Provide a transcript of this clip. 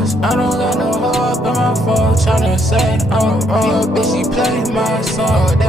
thoughts. I don't got no hope in my phone, tryna say, I'm wrong, bitch, she play my song. They